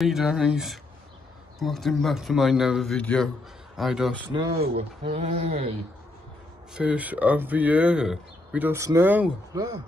Hey guys, welcome back to my another video. I don't know. Hey, fish of the year. We don't know that.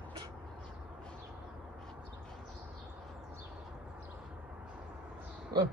That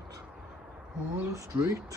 on the street.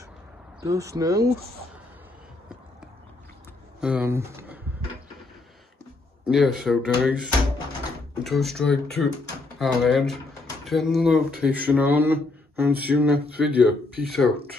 Does snow. Um. Yeah. So guys, go straight to Highland turn the notification on and see you next video. Peace out.